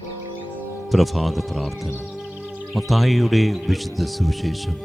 പ്രഭാത പ്രാർത്ഥന മത്തായിയുടെ വിശുദ്ധ സുവിശേഷം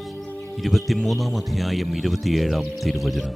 ഇരുപത്തിമൂന്നാം അധ്യായം ഇരുപത്തിയേഴാം തിരുവചനം.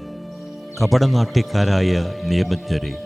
കപടനാട്യക്കാരായ നിയമജ്ഞരെ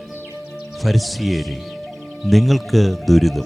ഫരിസിയരെ നിങ്ങൾക്ക് ദുരിതം.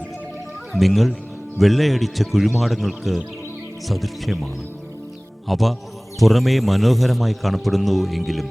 നിങ്ങൾ വെള്ളയടിച്ച കുഴിമാടങ്ങൾക്ക് സദൃശ്യമാണ്. അവ പുറമേ മനോഹരമായി കാണപ്പെടുന്നു എങ്കിലും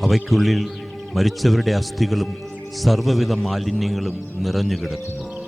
അവയ്ക്കുള്ളിൽ മരിച്ചവരുടെ അസ്ഥികളും സർവവിധ മാലിന്യങ്ങളും നിറഞ്ഞു കിടക്കുന്നു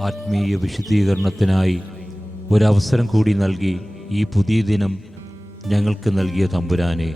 ആത്മീയ വിശുദ്ധീകരണത്തിനായി ഒരവസരം കൂടി നൽകി ഈ പുതിയ ദിനം ഞങ്ങൾക്ക് നൽകിയ തമ്പുരാനെ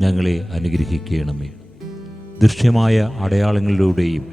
ഞങ്ങളെ അനുഗ്രഹിക്കണമേ. ദൃശ്യമായ അടയാളങ്ങളിലൂടെയും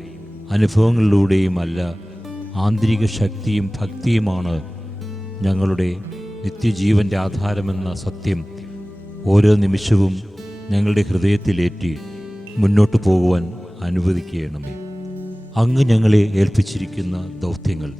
അനുഭവങ്ങളിലൂടെയുമല്ല ആന്തരിക ശക്തിയും ഭക്തിയുമാണ് ഞങ്ങളുടെ നിത്യജീവന്റെ ആധാരമെന്ന സത്യം ഓരോ നിമിഷവും ഞങ്ങളുടെ ഹൃദയത്തിലേറ്റി മുന്നോട്ട് പോകുവാൻ അനുവദിക്കണമേ. അങ്ങ് ഞങ്ങളെ ഏൽപ്പിച്ചിരിക്കുന്ന ദൗത്യങ്ങൾ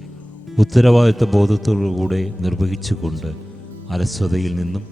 ഉത്തരവാദിത്ത ബോധത്തോടുകൂടെ നിർവഹിച്ചുകൊണ്ട് അലസ്വതയിൽ നിന്നും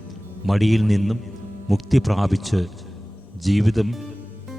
മടിയിൽ നിന്നും മുക്തി പ്രാപിച്ച് ജീവിതം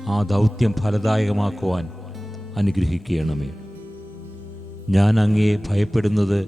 ആ ദൗത്യം ഫലദായകമാക്കുവാൻ അനുഗ്രഹിക്കണമേ. ഞാൻ അങ്ങയെ ഭയപ്പെടുന്നത്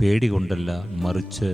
പേടി കൊണ്ടല്ല മറിച്ച്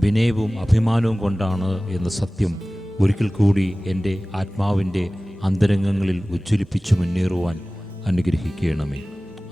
വിനയവും അഭിമാനവും കൊണ്ടാണ് എന്ന സത്യം ഒരിക്കൽ കൂടി എന്റെ ആത്മാവിന്റെ അന്തരംഗങ്ങളിൽ ഉജ്ജ്വലിപ്പിച്ചു മുന്നേറുവാൻ അനുഗ്രഹിക്കണമേ.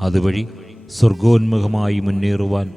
അതുവഴി സ്വർഗോന്മുഖമായി മുന്നേറുവാൻ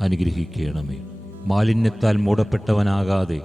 അനുഗ്രഹിക്കണമേ. മാലിന്യത്താൽ മൂടപ്പെട്ടവനാകാതെ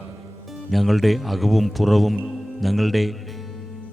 ഞങ്ങളുടെ അകവും പുറവും ഞങ്ങളുടെ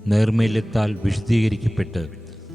നേർമേല്യത്താൽ വിശദീകരിക്കപ്പെട്ട്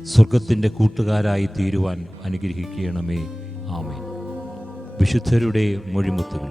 സ്വർഗത്തിന്റെ കൂട്ടുകാരായി തീരുവാൻ അനുഗ്രഹിക്കണമേ. ആമേ വിശുദ്ധരുടെ മൊഴിമുത്തുകൾ.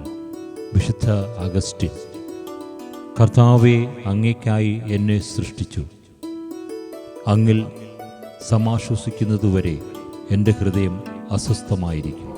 വിശുദ്ധ അഗസ്റ്റിൻ. കർത്താവെ അങ്ങേക്കായി എന്നെ സൃഷ്ടിച്ചു. അങ്ങിൽ സമാശ്വസിക്കുന്നതുവരെ എന്റെ ഹൃദയം അസ്വസ്ഥമായിരിക്കും.